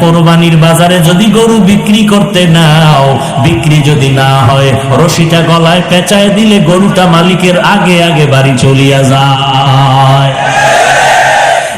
কোরবানির বাজারে যদি গরু বিক্রি করতে নাও, বিক্রি যদি না হয়, রশিটা গলায় পেঁচায় দিলে গরুটা মালিকের আগে আগে বাড়ি চলিয়া যায়।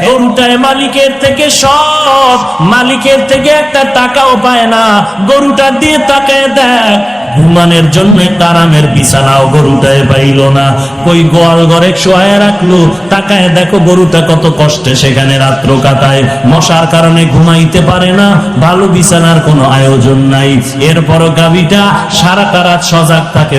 গরুটায় মালিকের থেকে সব, মালিকের থেকে একটা টাকাও পায় না, গরুটা দিয়ে তাকায় দেখ ঘুমানের জন্য আরামের বিছানাও গরুটায় পাইল না। কই গোয়াল ঘরে শোয়ায় রাখল? তাকায় দেখো গরুটা কত কষ্টে সেখানে রাত্র কাটায়। মশার কারণে ঘুমাইতে পারে না ভালো বিছানার কোনো আয়োজন নাই। এরপরও গাবিটা সারাটা রাত সজাগ থাকে,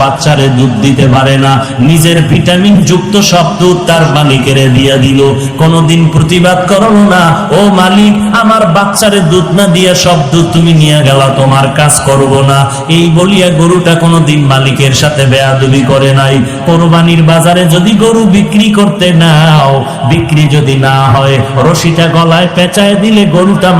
বাচ্চারে দুধ দিতে পারে না। নিজের ভিটামিন যুক্ত সব দুধ তার মালিকের দিয়া দিল। কোনোদিন প্রতিবাদ করো না, ও মালিক, আমার বাচ্চারে দুধ না দিয়া সব দুধ তুমি নিয়ে গেলা, তোমার কাজ করব না। এই বলিয়া গরুটা কোনোদিন মালিকের সাথে বেয়াদুবি করে নাই। কোরবানির বাজারে যদি গরু বিক্রি করতে নাও, বিক্রি যদি না হয়, রশিটা গলায় পেঁচায় দিলে গরুটা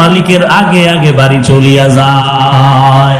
মালিকের আগে আগে বাড়ি চলিয়া যায়।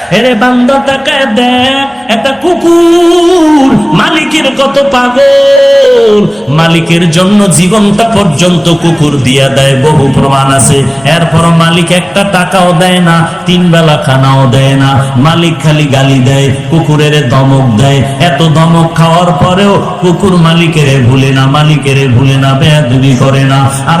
এরে বান্দা টাকায় দেখ একটা কুকুর, মালিকের কত পাগল। মালিকের জন্য জীবনটা পর্যন্ত কুকুর দিয়া দেয়, বহু প্রমাণ আছে। এরপর মালিক একটা টাকাও দেয় না, তিন বেলা খানাও দেয় না। মালিক খালি গালি দেয়, কুকুরের দমক দেয়। এত দমক খাওয়ার পরেও কুকুর মালিকের ভুলে না, মালিকের ভুলে না, বেয়াদবি করে না। আর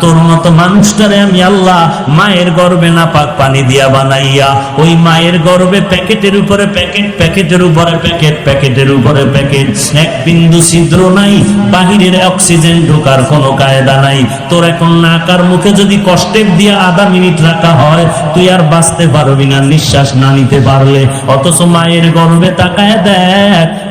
তোর মতো মানুষটারে আমি আল্লাহ মায়ের গর্বে না পাক পানি দিয়া বানাইয়া, ওই মায়ের গর্বে প্যাকেটের উপরে প্যাকেট, প্যাকেটের উপরে প্যাকেট প্যাকেটের উপরে প্যাকেট এক বিন্দু ছিদ্র নাই, বাহিরের অক্সিজেন ঢোকার কোনো কায়দা নাই। তোর এখন নাকার মুখে যদি কষ্টের দিয়ে আধা মিনিট রাখা হয়, তুই আর বাঁচতে পারবি না, নিঃশ্বাস না নিতে পারলে। অথচ মায়ের গর্বে তাকায় দেখ,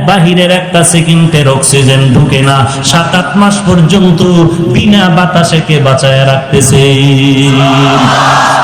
বাহিরের একটা সেকেন্ডের অক্সিজেন ঢুকে না। সাত আট মাস পর্যন্ত বিনা বাতাসে কে বাঁচায় রাখতেছে?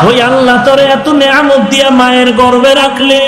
ওই আল্লাহ তোরে এত নেয়ামত দিয়া মায়ের গর্বে রাখলে।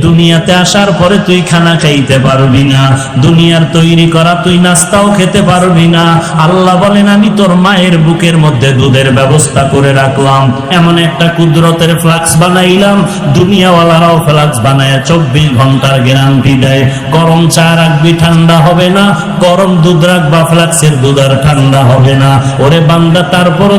দুনিয়াতে আসার পরে তুই খানা খাইতে পারবি না। দুনিয়ার তৈরি করা তুই নাস্তাও খেতে পারবি না। আল্লাহ বলেন, আমি তোর মায়ের বুকের মধ্যে দুধের ব্যবস্থা করে রাখলাম। এমন একটা কুদরতের ফ্লাক্স বানাইলাম। দুনিয়াওয়ালারাও ফ্লাক্স বানায় চব্বিশ ঘণ্টার গ্যারান্টি দেয়। গরম চা রাখবি, ঠান্ডা হবে না। গরম দুধ রাখবা, ফ্লাক্সের দুধ আর ঠান্ডা হবে না। ওরে বান্দা, তারপরও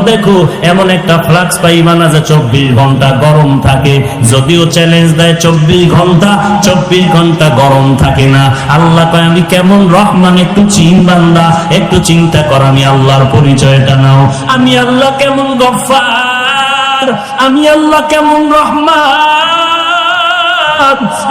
দেখো, এমন একটা ফ্লাক্স পাইবা না যে চব্বিশ ঘণ্টা গরম থাকে। যদিও চ্যালেঞ্জ দেয় চব্বিশ ঘণ্টা, চব্বিশ ঘণ্টা গরম থাকে না। আল্লাহ কয়, আমি কেমন রহমান, একটু চিন বান্দা, একটু চিন্তা কর, আমি আল্লাহর পরিচয়টা নাও। আমি আল্লাহ কেমন গফার আমি আল্লাহ কেমন রহমান।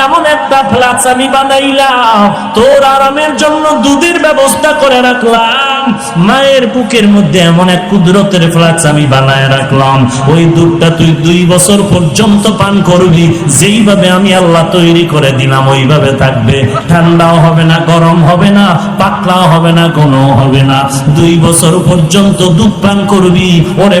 এমন একটা ফ্লাক্স আমি বানাইলাম, তোর আরামের জন্য দুধের ব্যবস্থা করে রাখলাম। মায়ের বুকের মধ্যে এমন এক কুদরতের ফ্লাক্স আমি বানায় রাখলাম। ওই দুধটা তুই দুই বছর পর্যন্ত পান করবি। যেইভাবে আমি আল্লাহ তৈরি করে দিলাম, ওইভাবে থাকবে। ঠান্ডাও হবে না, গরম হবে না, পাতলাও হবে না কোনো হবে না। দুই বছর পর্যন্ত দুধ পান করবি, ওরে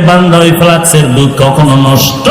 বান্দা, ওই ফ্লাক্সের দুধ কখনো নষ্ট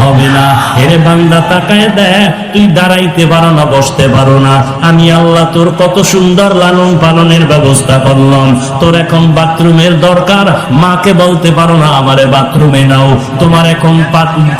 হবে না। এরে বান্দা, তাকায় দেখ, তুই দাঁড়াইতে পারো না, বসতে পারো না। আমি আল্লাহ তোর কত সুন্দর লালন পালনের ব্যবস্থা করলাম। তোর এখন বাথরুমের দরকার, মাকে বলতে পারো না, আমারে বাথরুমে নাও। তোমার এখন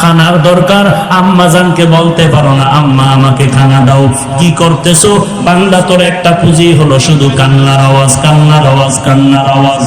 খানার দরকার, আম্মা জানকে বলতে পারো না, আম্মা আমাকে খানা দাও। কি করতেছো? বান্দা, তোর একটা পুঁজি হলো শুধু কান্নার আওয়াজ কান্নার আওয়াজ কান্নার আওয়াজ।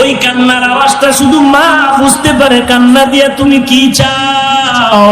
ওই কান্নার আওয়াজটা শুধু মা বুঝতে পারে, কান্না দিয়ে তুমি কি চাও?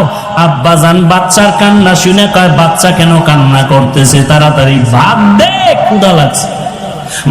আব্বা জান বাচ্চার কান্না শুনে কয়, বাচ্চা কেন কান্না করতেছে? তাড়াতাড়ি ভাব দে লাগছে।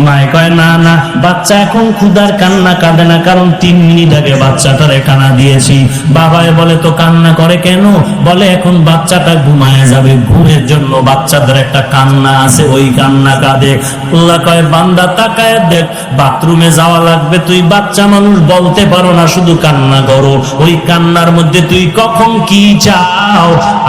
মায় কয়, না না, বাচ্চা এখন ক্ষুদার কান্না কাঁদে না, কারণ তিন মিনিট আগে বাচ্চাটারে কান্না দিয়েছি। বাবায় বলে, তো কান্না করে কেন? বলে, এখন বাচ্চাটা ঘুমায় যাবে, ঘুমের জন্য বাচ্চাদের একটা কান্না আছে, ওই কান্না কাঁদে। আল্লাহ কয়, বান্দা, তাকায় দেখ, বাথরুমে যাওয়া লাগবে, তুই বাচ্চা মানুষ বলতে পারো না, শুধু কান্না করো। ওই কান্নার মধ্যে তুই কখন কি চাও?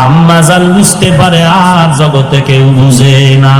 আম্মা জান বুঝতে পারে, আর জগতে কেউ বুঝে না।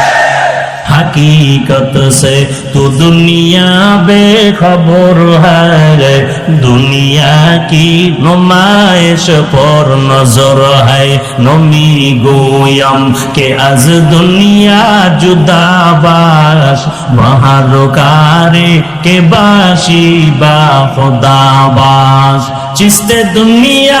हकीकत से तो दुनिया बेखबर है दुनिया की नुमाइश पर नजर है नमी गोयम के आज दुनिया जुदाबाश महारोकारे के बाशी बा खुदाबाश चिस्ते दुनिया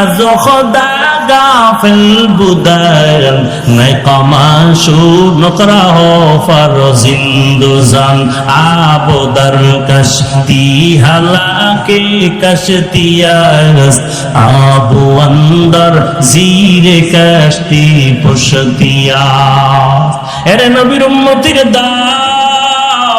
आज खुदा جا في البدايل نقما شو نقرأ فرزند زن عبدر کشتی حلاکی کشتی است آبو اندر زیر کشتی پشتی است ارے نبی رمتی دار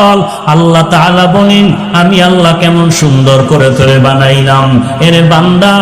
দল আল্লাহ তাআলা বলেন, আমি আল্লাহ কেমন সুন্দর করে তোরে বানাইলাম। এরে বান্দা,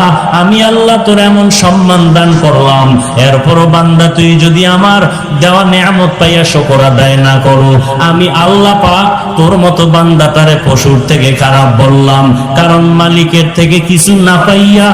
আমি আল্লাহ তোর এমন সম্মান দান করলাম। এরপরও বান্দা, তুই যদি আমার দেওয়া নিয়ামত পাইয়া শকর আদায় না করো, আমি আল্লাহ পাক তোর মতো বান্দা তারে পশুর থেকে খারাপ বললাম। কারণ মালিকের থেকে কিছু না পাইয়া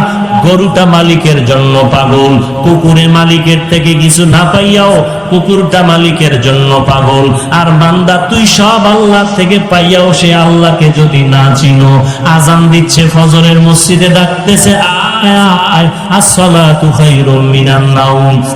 গরুটা মালিকের জন্য পাগল কুকুরে মালিকের থেকে কিছু না পাইয়াও কুকুরটা মালিকের জন্য পাগল। আর বান্দা, তুই সব আল্লাহ থেকে পাইয়াও সে আল্লাহকে যদি না চিনো আজান দিচ্ছে ফজরের মসজিদে ডাকতেছে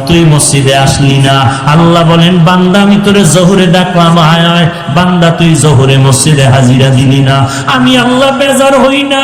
তুই মসজিদে আসলি না। আল্লাহ বলেন, বান্দা, আমি তোরে জোহরে ডাকলাম আয়, বান্দা, তুই জোহরে মসজিদে হাজিরা দিলি না। আমি আল্লাহ বেজার হই না।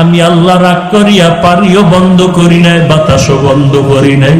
আমি আল্লাহ রাগ করিয়া পারিও বন্ধ করি নাই, বাতাসও বন্ধ করি নাই।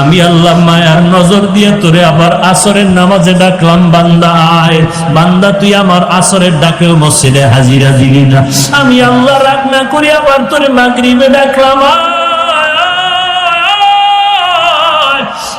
আমি আল্লাহ মায়ার নজর দিয়ে তোরে আবার আসরের নামাজে ডাকলাম, বান্দা আয়, বান্দা তুই আমার আসরের ডাকেও মসজিদে হাজিরা দিলি না। আমি আল্লাহ রাগ না করি আবার তোরে মাগরিবে ডাকলাম।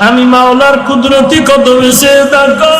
আমি মাওলার কুদরতি কত বেশি ডাকা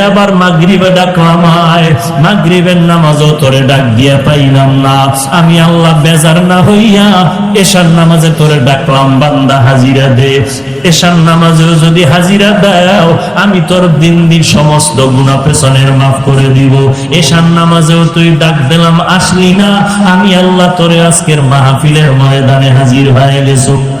আমি আল্লাহ বেজার না হইয়া এশার নামাজে তোরে ডাকলাম, বান্দা হাজিরা দে। এশার নামাজেও যদি হাজিরা দাও, আমি তোর দিন দিন সমস্ত গুণা পেছনের মাফ করে দিব। এশার নামাজেও তুই ডাক দিলাম, আসলি না। আমি আল্লাহ তোরে আজকের মাহফিলের ময়দানে হাজির হয়ে গেছো।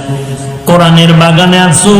কোরআনের বাগানে আসো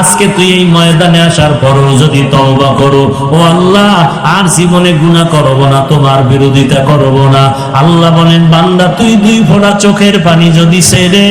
আজকে তুই এই ময়দানে আসার পরও যদি তওবা করো, ও আল্লাহ, আর জীবনে গুনাহ করব না, তোমার বিরোধিতা করব না। আল্লাহ বলেন, বান্দা, তুই দুই ফোঁটা চোখের পানি যদি ছেড়ে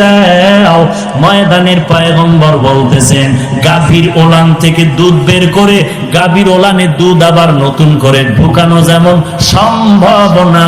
দাও, ময়দানের পয়গম্বর বলতেছেন, গাভীর ওলান থেকে দুধ বের করে, গাভীর ওলানে দুধ আবার নতুন করে ঢুকানো যেমন সম্ভব না।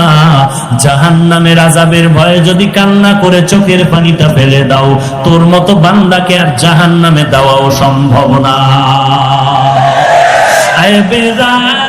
জাহান্নামের আজাবের ভয়ে যদি কান্না করে চোখের পানিটা ফেলে দাও, তোর মতো বান্দাকে আর জাহান নামে দেওয়াও সম্ভব না।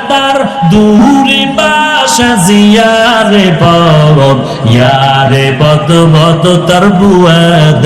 বেরাদার দূরে বাসা জিয়ারে বদ ইয়ারে বদ বদ তার বুয়াদ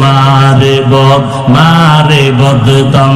মারে বদ মারে বদ তম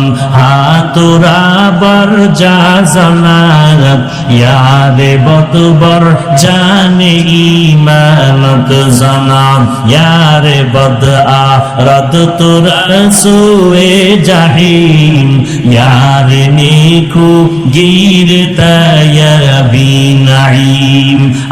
যা জানাত ইয়ারে বদ বর জানে ইমানত জানাম ইয়ারে বদ আ রদ তোরা সুয়ে জাহিম, ইয়ারে নিকু গির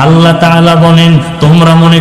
আল্লাহ বলেন, তোমরা মনে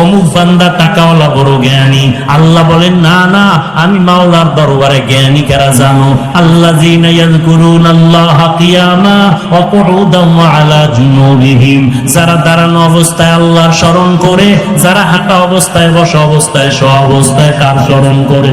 অমুক বান্দা টাকাওয়ালা বড় জ্ঞানী। আল্লাহ বলেন, না না, আমি মাওলার দরবারে জ্ঞানী, কারা জানো? আল্লাযীনা ইয়াযকুরুনাল্লাহা কিয়ামা ওয়া কুউদান ওয়া আলা জুনুবিহিম। যারা দাঁড়ানো অবস্থায় আল্লাহর স্মরণ করে, যারা হাঁটা অবস্থায়, বসা অবস্থায়, শোয়া অবস্থায় কার স্মরণ করে।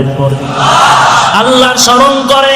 আল্লাহ স্মরণ করে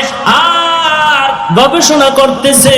গবেষণা করতেছে,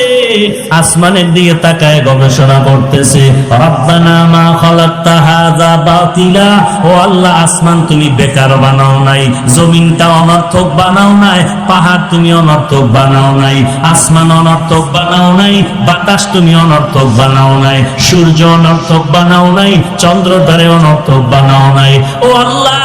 আসমানের দিকে তাকায় গবেষণা করতেছে। রব্বানা মা খালাকতা হাযা বাতিলা, ও আল্লাহ আসমান তুমি বেকার বানাও নাই জমিনটা অনর্থক বানাও নাই, পাহাড় তুমি অনর্থক বানাও নাই, আসমান অনর্থক বানাও নাই, বাতাস তুমি অনর্থক বানাও নাই, সূর্য অনর্থক বানাও নাই চন্দ্রটারে অনর্থক বানাও নাই। ও আল্লাহ,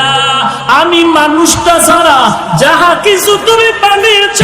আমি মানুষটা ছাড়া যাহা কিছু তুমি বানিয়েছ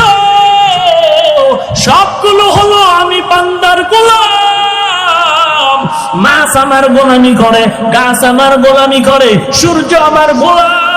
সবগুলো হলো আমি পান্দার গোলাম। মাছ আমার গোলামি করে, গাছ আমার গোলামি করে, সূর্য আমার গোলাম।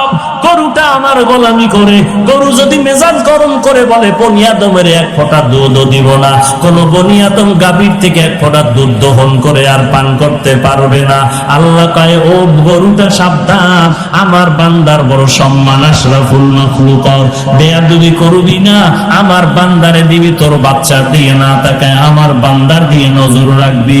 গরুটা আমার গোলামি করে। গরু যদি মেজাজ গরম করে বলে বনিয়াদমের এক ফোঁটা দুধ দিব না। কোন বনিয়াদম গাভীর থেকে এক ফোঁটা দুধ দহন করে আর পান করতে পারবে না। আল্লাহ কয়, ও গরুটা সাবধান। আমার বান্দার বড় সম্মান, আশরাফুল মখলুকর। বেয়াদবি করবি না। আমার বান্দারে দিবি, তোর বাচ্চার দিয়ে না তাকায়। আমার বান্দার দিয়ে নজর রাখবি।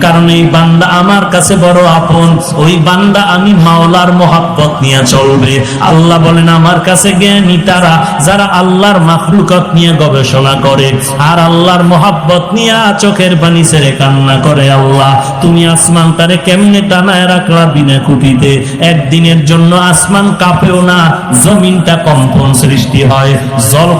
কারণ এই বান্দা আমার কাছে বড় আপন। ওই বান্দা আমি মাওলার মোহাব্বত নিয়ে চলবে। আল্লাহ বলে বলেন, আমার কাছে জ্ঞানী তারা, যারা আল্লাহর মাখলুকত নিয়ে গবেষণা করে আর আল্লাহর মোহাব্বত নিয়ে চোখের পানি ছেড়ে কান্না করে আল্লাহ। তুমি আসমান তারে কেমনে টানায় রাখলা বিনা কুটিতে একদিনের জন্য আসমান কাঁপেও না, জমিনটা কম্পন সৃষ্টি হয়, জল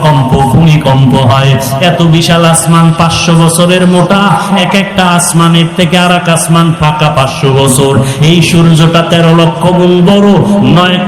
কম্প ভূমিকম্প হয়। এত বিশাল আসমান পাঁচশো বছরের মোটা, এক একটা আসমানের থেকে আর এক আসমান ফাঁকা পাঁচশো বছর। এই সূর্যটা তেরো লক্ষ গুণ বড়, নয়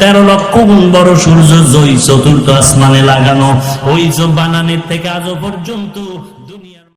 তেরো লক্ষ গুণ বড় সূর্য জয় চতুর্থ আসমানে লাগানো ওই বানানের থেকে আজও পর্যন্ত